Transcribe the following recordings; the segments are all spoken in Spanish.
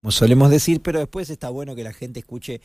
como solemos decir, pero después está bueno que la gente escuche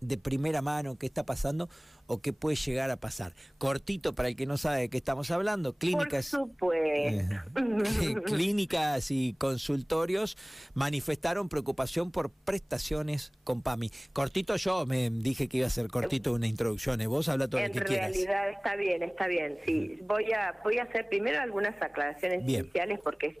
de primera mano qué está pasando o qué puede llegar a pasar. Cortito para el que no sabe de qué estamos hablando, clínicas, Por supuesto. eh, clínicas y consultorios manifestaron preocupación por prestaciones con PAMI. Cortito yo me dije que iba a ser cortito una introducción, ¿eh? vos habla todo en lo que quieras. realidad está bien, está bien. Sí, voy a voy a hacer primero algunas aclaraciones Bien. iniciales porque es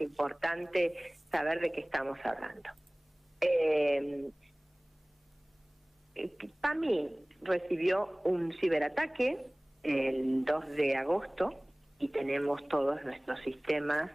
importante saber de qué estamos hablando. Eh, PAMI recibió un ciberataque el 2 de agosto y tenemos todos nuestros sistemas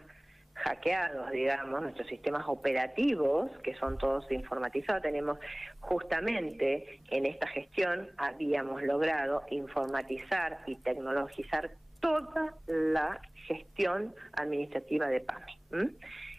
hackeados, digamos, nuestros sistemas operativos, que son todos informatizados. Tenemos justamente en esta gestión, habíamos logrado informatizar y tecnologizar toda la gestión administrativa de PAMI.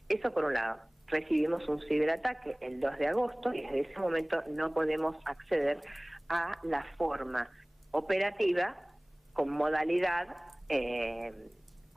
Eso por un lado. Recibimos un ciberataque el 2 de agosto y desde ese momento no podemos acceder a la forma operativa con modalidad eh,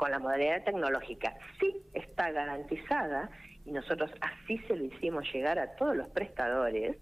con la modalidad tecnológica. Sí está garantizada, y nosotros así se lo hicimos llegar a todos los prestadores,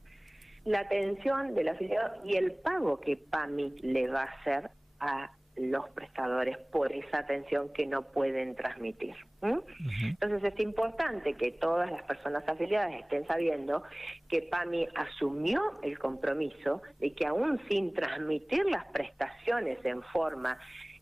la atención del afiliado y el pago que PAMI le va a hacer a los prestadores por esa atención que no pueden transmitir. Entonces es importante que todas las personas afiliadas estén sabiendo que PAMI asumió el compromiso de que aún sin transmitir las prestaciones en forma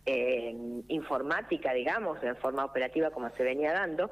eh, informática, digamos, en forma operativa como se venía dando,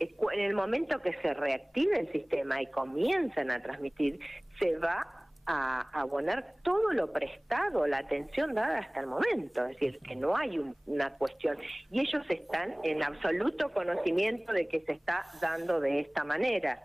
en el momento que se reactive el sistema y comiencen a transmitir, se va a abonar todo lo prestado, la atención dada hasta el momento, es decir, que no hay un- una cuestión. Y ellos están en absoluto conocimiento de que se está dando de esta manera.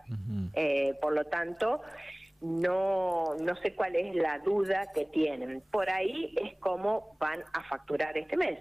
Eh, por lo tanto, no, no sé cuál es la duda que tienen. Por ahí es cómo van a facturar este mes.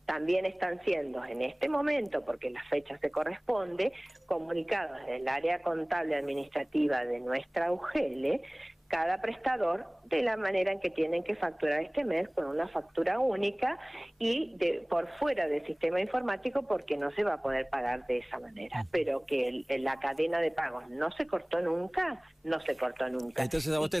También están siendo en este momento, porque la fecha se corresponde, comunicados del área contable administrativa de nuestra UGL, cada prestador de la manera en que tienen que facturar este mes con una factura única y de, por fuera del sistema informático porque no se va a poder pagar de esa manera. Pero que el- la cadena de pagos no se cortó nunca, no se cortó nunca. Entonces a vos te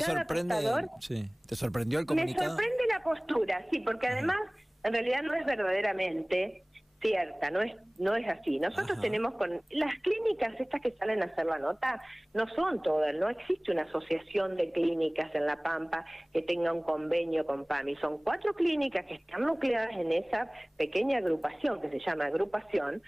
sorprende, sí, te sorprendió el me comunicado. sorprende la postura, sí, porque además en realidad no es verdaderamente cierta, no es no es así. Nosotros Ajá. tenemos con las clínicas estas que salen a hacer la nota no son todas, no existe una asociación de clínicas en La Pampa que tenga un convenio con PAMI, son cuatro clínicas que están nucleadas en esa pequeña agrupación que se llama agrupación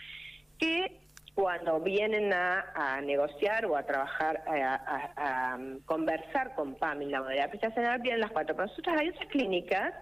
que cuando vienen a, a negociar o a trabajar, a, a- a, conversar con PAMI en la modalidad prestacional, vienen las cuatro. Pero nosotros hay otras clínicas,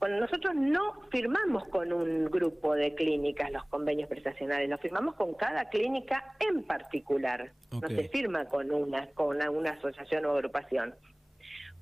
cuando nosotros no firmamos con un grupo de clínicas los convenios prestacionales, los firmamos con cada clínica en particular. No se firma con una, con una, una asociación o agrupación.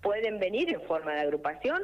Pueden venir en forma de agrupación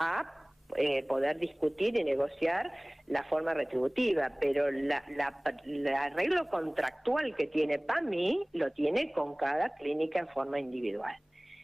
a eh, poder discutir y negociar la forma retributiva, pero la, la, el arreglo contractual que tiene PAMI lo tiene con cada clínica en forma individual.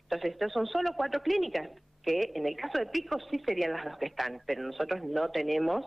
Entonces, estos son solo cuatro clínicas, que en el caso de Pico sí serían las dos que están, pero nosotros no tenemos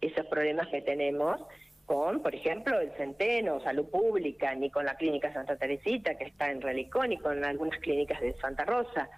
esos problemas que tenemos con, por ejemplo, el Centeno, Salud Pública, ni con la Clínica Santa Teresita, que está en Relicó, ni con algunas clínicas de Santa Rosa.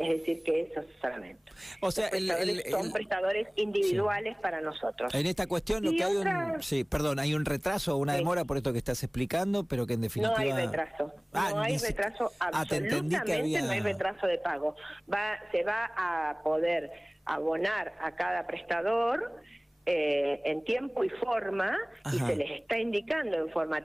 Es decir, que eso solamente. O sea, Los el- prestadores el- son prestadores individuales para nosotros. En esta cuestión lo Y que hay un, sí, perdón, hay un retraso o una Sí. demora por esto que estás explicando, pero que en definitiva No hay retraso. Ah, no hay retraso. Ah, Absolutamente había- no hay retraso de pago. Va, se va a poder abonar a cada prestador eh, en tiempo y forma y se les está indicando en forma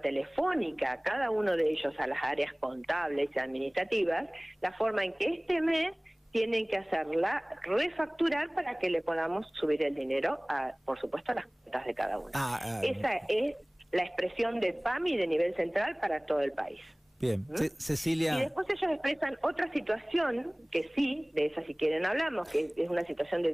telefónica a cada uno de ellos, a las áreas contables y administrativas, la forma en que este mes tienen que hacerla refacturar para que le podamos subir el dinero, a, por supuesto, a las cuentas de cada uno. Ah, ah, Esa es la expresión de PAMI de nivel central para todo el país. Bien, Y Cecilia, después ellos expresan otra situación, que sí, de esa si quieren hablamos, que es una situación de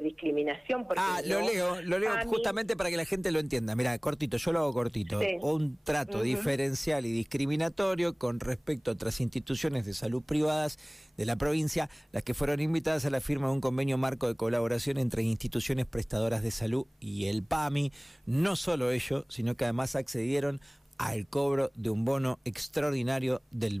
discriminación. Porque Ah, lo leo, lo leo justamente para que la gente lo entienda. Mira, cortito, yo lo hago cortito. Sí. Un trato diferencial y discriminatorio con respecto a otras instituciones de salud privadas de la provincia, las que fueron invitadas a la firma de un convenio marco de colaboración entre instituciones prestadoras de salud y el PAMI. No solo ello, sino que además accedieron al cobro de un bono extraordinario del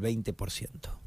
20%.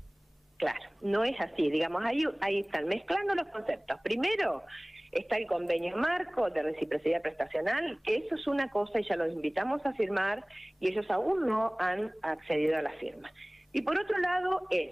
Claro, no es así. Digamos, ahí, están mezclando los conceptos. Primero, está el convenio marco de reciprocidad prestacional, que eso es una cosa y ya los invitamos a firmar y ellos aún no han accedido a la firma. Y por otro lado es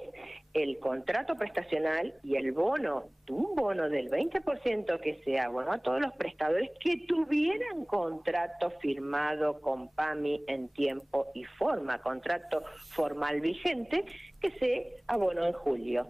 el contrato prestacional y el bono, un bono del 20% que sea bueno a todos los prestadores que tuvieran contrato firmado con PAMI en tiempo y forma, contrato formal vigente que se abonó en julio.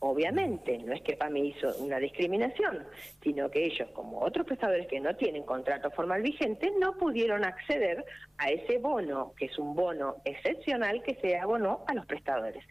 Obviamente, no es que PAMI hizo una discriminación, sino que ellos, como otros prestadores que no tienen contrato formal vigente, no pudieron acceder a ese bono, que es un bono excepcional que se abonó a los prestadores.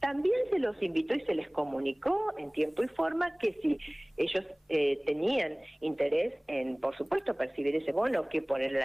También se los invitó y se les comunicó en tiempo y forma que si ellos eh, tenían interés en, por supuesto, percibir ese bono, que por el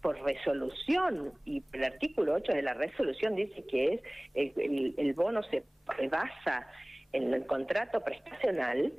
por resolución y el artículo 8 de la resolución dice que es el bono se basa en el contrato prestacional,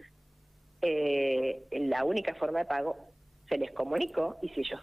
eh, la única forma de pago se les comunicó y si ellos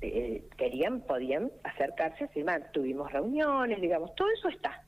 eh, querían, podían acercarse a firmar. Tuvimos reuniones, digamos, todo eso está.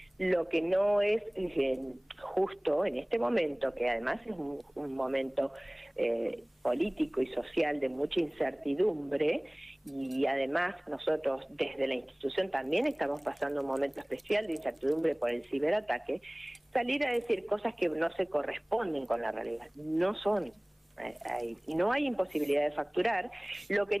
Lo que no es eh, justo en este momento, que además es un, momento eh, político y social de mucha incertidumbre, y además nosotros desde la institución también estamos pasando un momento especial de incertidumbre por el ciberataque, salir a decir cosas que no se corresponden con la realidad, no son. Eh, no hay imposibilidad de facturar, lo que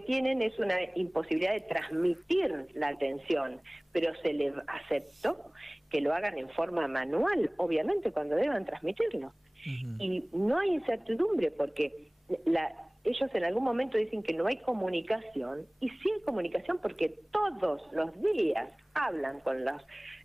tienen es una imposibilidad de transmitir la atención, pero se les aceptó que lo hagan en forma manual, obviamente cuando deban transmitirlo. Y no hay incertidumbre porque la, ellos en algún momento dicen que no hay comunicación, y sí hay comunicación porque todos los días hablan con los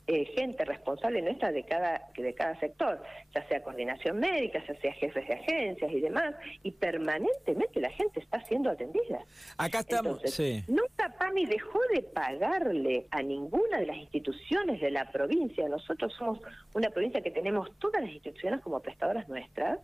eh, gente responsable nuestra de cada, de cada sector, ya sea coordinación médica, ya sea jefes de agencias y demás, y permanentemente la gente está siendo atendida. Acá estamos. Nunca PAMI dejó de pagarle a ninguna de las instituciones de la provincia. Nosotros somos una provincia que tenemos todas las instituciones como prestadoras nuestras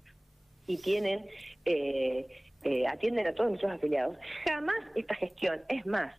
y tienen eh, eh, atienden a todos nuestros afiliados. Jamás esta gestión, es más,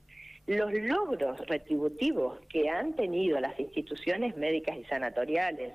los logros retributivos que han tenido las instituciones médicas y sanatoriales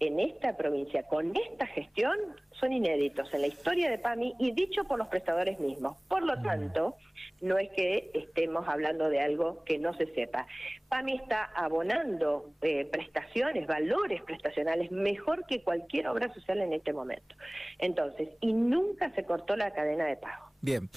en esta provincia con esta gestión son inéditos en la historia de PAMI y dicho por los prestadores mismos. Por lo tanto, no es que estemos hablando de algo que no se sepa. PAMI está abonando eh, prestaciones, valores prestacionales mejor que cualquier obra social en este momento. Entonces, y nunca se cortó la cadena de pago. Bien.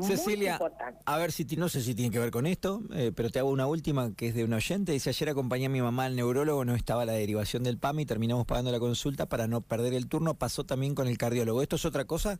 Cecilia, a ver si no sé si tiene que ver con esto, eh, pero te hago una última que es de un oyente. Dice, ayer acompañé a mi mamá al neurólogo, no estaba la derivación del PAMI, terminamos pagando la consulta para no perder el turno. Pasó también con el cardiólogo. ¿Esto es otra cosa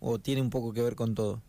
o tiene un poco que ver con todo?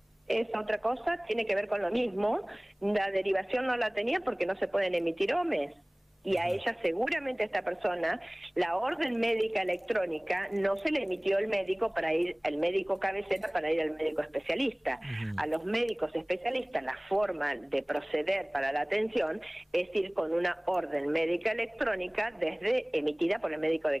Es otra cosa, tiene que ver con lo mismo. La derivación no la tenía porque no se pueden emitir OMES y a ella seguramente a esta persona la orden médica electrónica no se le emitió el médico para ir al médico cabecera para ir al médico especialista. A los médicos especialistas la forma de proceder para la atención es ir con una orden médica electrónica desde emitida por el médico de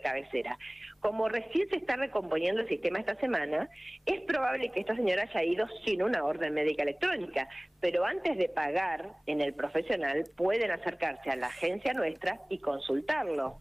cabecera. Como recién se está recomponiendo el sistema esta semana, es probable que esta señora haya ido sin una orden médica electrónica, pero antes de pagar en el profesional pueden acercarse a la agencia nuestra y consultarlo.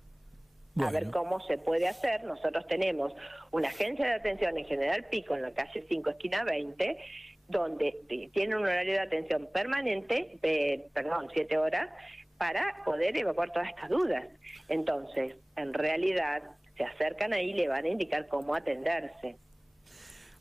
A ver cómo se puede hacer. Nosotros tenemos una agencia de atención en General Pico en la calle 5, esquina 20, donde tienen un horario de atención permanente, de, perdón, siete horas, para poder evacuar todas estas dudas. Entonces, en realidad, se acercan ahí le van a indicar cómo atenderse.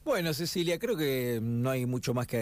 Bueno, Cecilia, creo que no hay mucho más que